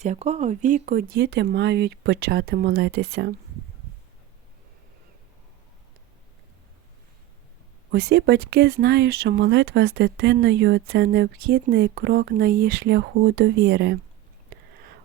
з якого віку діти мають почати молитися. Усі батьки знають, що молитва з дитиною це необхідний крок на її шляху до віри.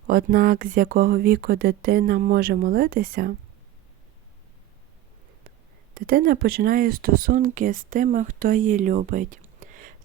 Однак з якого віку дитина може молитися, дитина починає стосунки з тими, хто її любить,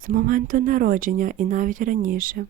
з моменту народження і навіть раніше.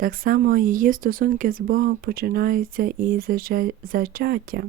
Так само її стосунки з Богом починаються із зача- зачаття.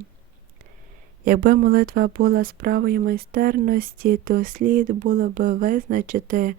Якби молитва була справою майстерності, то слід було би визначити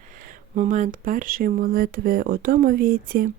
момент першої молитви у тому віці, в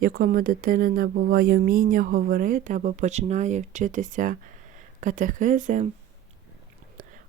якому дитина набуває вміння говорити або починає вчитися катехизи.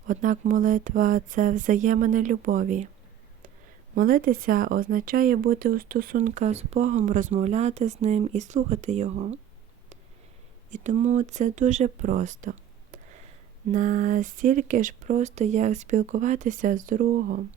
Однак молитва це взаємини любові. Молитися означає бути у стосунках з Богом, розмовляти з Ним і слухати Його. І тому це дуже просто. Настільки ж просто, як спілкуватися з другом.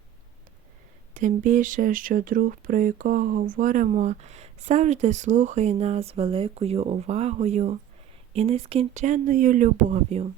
Тим більше, що друг, про якого говоримо, завжди слухає нас великою увагою і нескінченною любов'ю.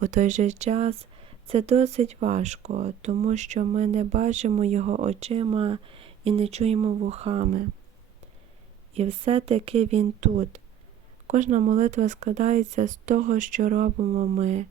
У той же час це досить важко, тому що ми не бачимо його очима і не чуємо вухами. І все-таки він тут. Кожна молитва складається з того, що робимо ми,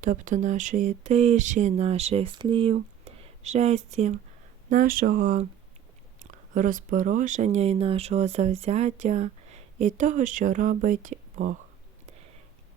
тобто нашої тиші, наших слів, жестів, нашого розпорошення і нашого завзяття, і того, що робить Бог.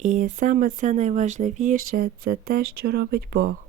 І саме це найважливіше це те, що робить Бог.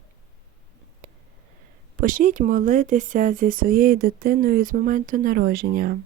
Почніть молитися зі своєю дитиною з моменту народження.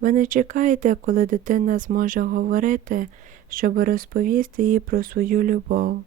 Ви не чекаєте, коли дитина зможе говорити, щоб розповісти їй про свою любов.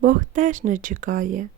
Бог теж не чекає,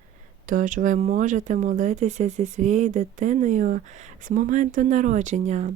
тож ви можете молитися зі своєю дитиною з моменту народження.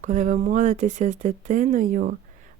Коли ви молитеся з дитиною,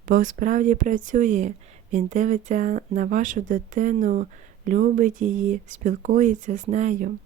Бог справді працює, Він дивиться на вашу дитину, любить її, спілкується з нею.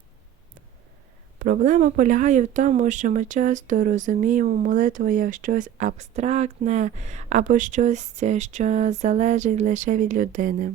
Проблема полягає в тому, що ми часто розуміємо молитву як щось абстрактне або щось, що залежить лише від людини.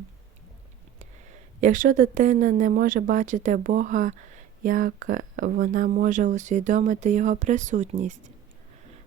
Якщо дитина не може бачити Бога, як вона може усвідомити Його присутність?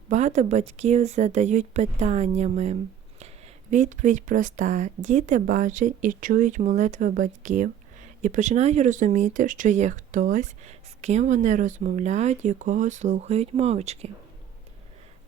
Багато батьків задають питаннями. Відповідь проста: діти бачать і чують молитви батьків і починають розуміти, що є хтось, з ким вони розмовляють і кого слухають мовчки.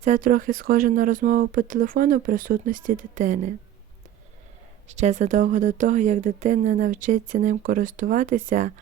Це трохи схоже на розмову по телефону в присутності дитини. Ще задовго до того, як дитина навчиться ним користуватися,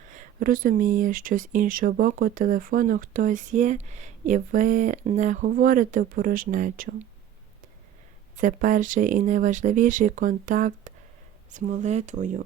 розуміє, що з іншого боку телефону хтось є, і ви не говорите в порожнечу. Це перший і найважливіший контакт з молитвою.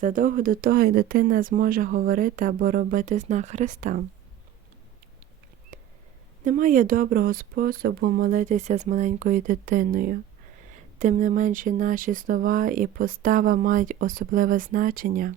Задовго до того, як дитина зможе говорити або робити знак Христа. Немає доброго способу молитися з маленькою дитиною. Тим не менше наші слова і постава мають особливе значення,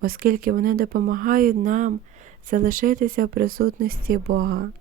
оскільки вони допомагають нам залишитися в присутності Бога.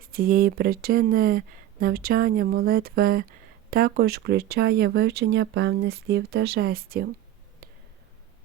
З цієї причини навчання молитви також включає вивчення певних слів та жестів.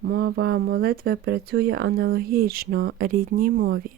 Мова молитви працює аналогічно рідній мові.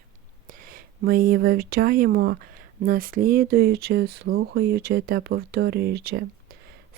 Ми її вивчаємо, наслідуючи, слухаючи та повторюючи.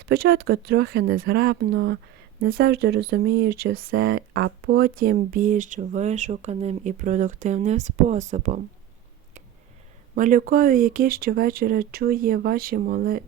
Спочатку трохи незграбно, не завжди розуміючи все, а потім більш вишуканим і продуктивним способом. Малюкові, який щовечора чує ваші моли...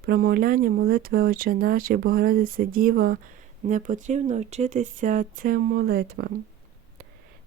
промовляння молитви Отче наші, Богородице Діво, не потрібно вчитися цим молитвам.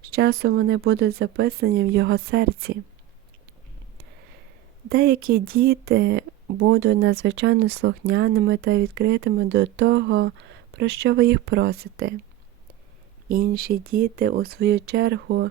З часом вони будуть записані в його серці. Деякі діти будуть надзвичайно слухняними та відкритими до того, про що ви їх просите. Інші діти, у свою чергу,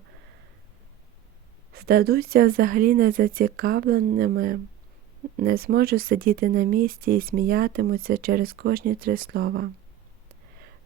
здадуться взагалі незацікавленими, не зможуть сидіти на місці і сміятимуться через кожні три слова,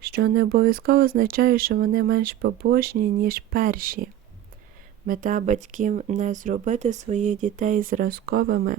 що не обов'язково означає, що вони менш побожні, ніж перші. Мета батьків не зробити своїх дітей зразковими,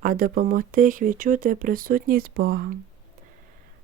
а допомогти їх відчути присутність Бога.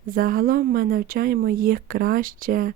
Загалом ми навчаємо їх краще,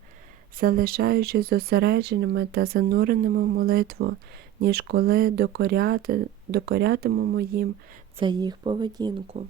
залишаючись зосередженими та зануреними в молитву, ніж коли докоряти, докорятимемо їм за їх поведінку.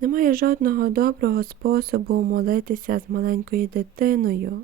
Немає жодного доброго способу молитися з маленькою дитиною.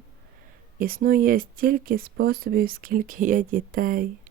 Існує стільки способів, скільки є дітей.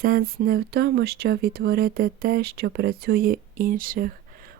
Сенс не в тому, щоб відтворити те, що працює інших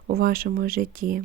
у вашому житті,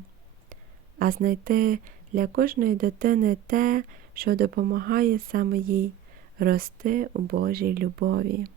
а знайти для кожної дитини те, що допомагає саме їй рости у Божій любові.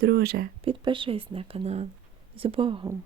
Друже, підпишись на канал з Богом.